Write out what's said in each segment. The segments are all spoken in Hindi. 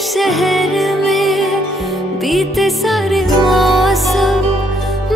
शहर में बीते सारे मौसम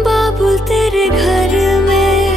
बाबू तेरे घर में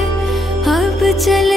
अब चले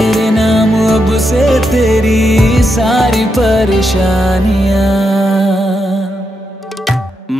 मेरे नाम अब से तेरी सारी परेशानियाँ,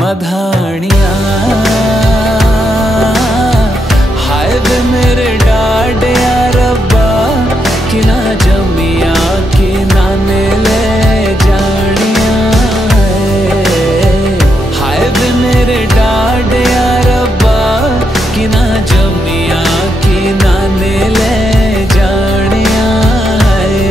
मधानियाँ। हाय मेरे डाडे रब्बा, कि ना जमिया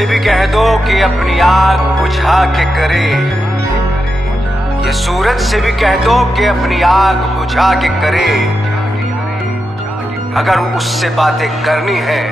से भी कह दो कि अपनी आग बुझा के करे। ये सूरज से भी कह दो कि अपनी आग बुझा के करे। अगर उससे बातें करनी है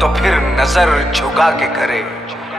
तो फिर नज़र झुका के करे।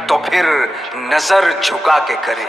तो फिर नज़र झुका के करे।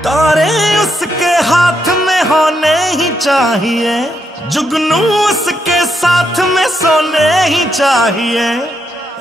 तारे उसके हाथ में होने ही चाहिए, जुगनू उसके साथ में सोने ही चाहिए।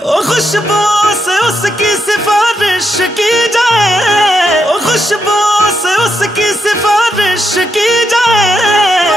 खुशबू से उसकी सिफारिश की जाए। खुशबू से उसकी सिफारिश की जाए।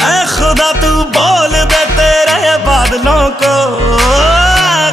ऐ खुदा, तू बोल दे तेरे बादलों को।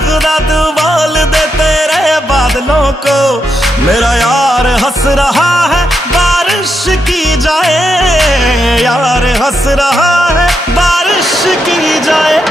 खुदा, तू बोल दे तेरे बादलों को। मेरा यार, हंस रहा है, बारिश की जाए। यार, हंस रहा है, बारिश की जाए।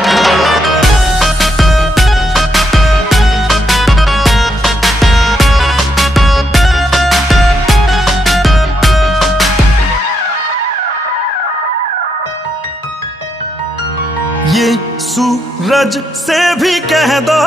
सूरज से भी कह दो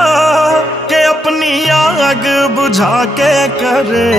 के अपनी आग बुझा के करे।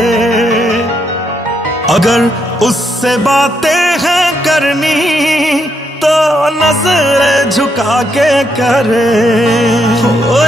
अगर उससे बातें हैं करनी तो नज़र झुका के करे। ओ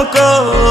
बादलों को।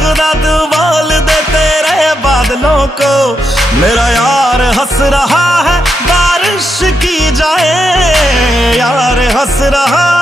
खुदा तू बोल दे तेरे बादलों को। मेरा यार हंस रहा है, बारिश की जाए। यार हंस रहा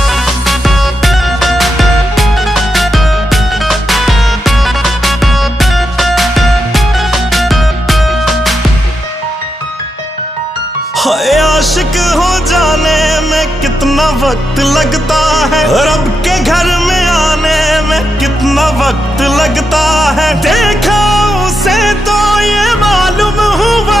कितना वक्त लगता है रब के घर में आने में? कितना वक्त लगता है? देखा उसे तो ये मालूम हुआ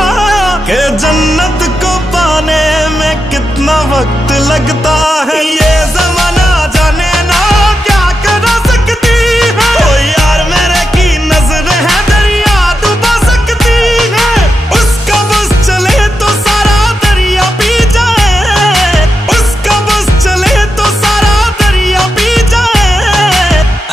कि जन्नत को पाने में कितना वक्त लगता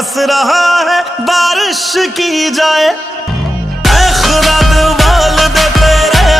हंस रहा है, बारिश की जाए।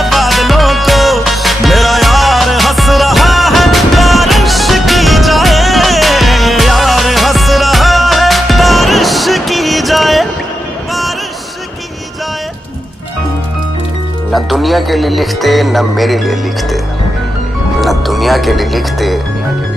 बादलों को। मेरा यार हंस रहा है, बारिश की जाए। यार हंस रहा है, बारिश की जाए। बारिश की जाए। न दुनिया के लिए लिखते, न मेरे लिए लिखते। न दुनिया के लिए लिखते,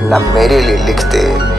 न मेरे लिए लिखते।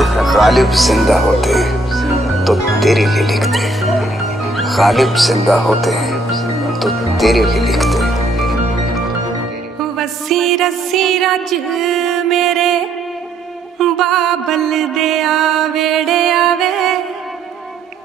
गालिब ज़िंदा होते तो तेरे लिए लिखते गालिब ज़िंदा होते हैं तो तेरे लिए लिखते वसी रसी रज मेरे, बाबल दे आवेड़े आवे,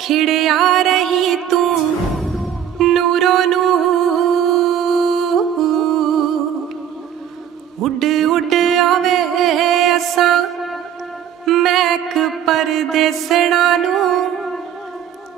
खिड़या रही तू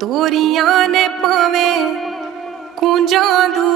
ਤੋਰੀਆਂ ਨੇ ਭਾਵੇਂ ਕੁੰਜਾਂ ਦੂ।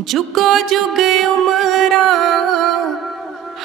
ਜੁਗੋ ਜੁਗ ਉਮਰਾਂ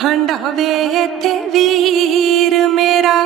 ਹੰਡਾਵੇ ਇੱਥੇ ਵੀਰ ਮੇਰਾ।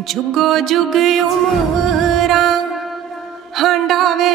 ਜੁਗੋ ਜੁਗ ਉਮਰਾਂ ਹੰਡਾਵੇ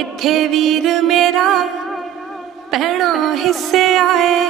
ਇੱਥੇ ਵੀਰ ਮੇਰਾ। ਪਹਿਣਾ ਹਿੱਸੇ ਆਏ,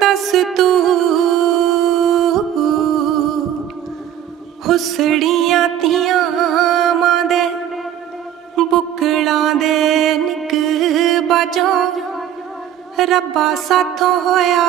ਦੱਸ ਤੂੰ ਹੁਸੜੀਆਂ ਧੀਆਂ ਮਾਂ ਦੇ, ਬੁਕਲਾਂ ਦੇ ਨਿਕ ਬਾਜੋ ਰੱਬਾ ਸਾਥੋਂ ਹੋਇਆ।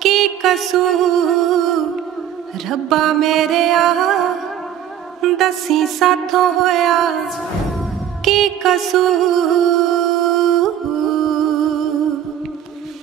ਕੀ ਕਸੂਰ ਰੱਬਾ ਮੇਰਿਆ ਦਸੀ ਸਾਥੋਂ ਹੋਇਆ। ਕੀ ਕਸੂਰ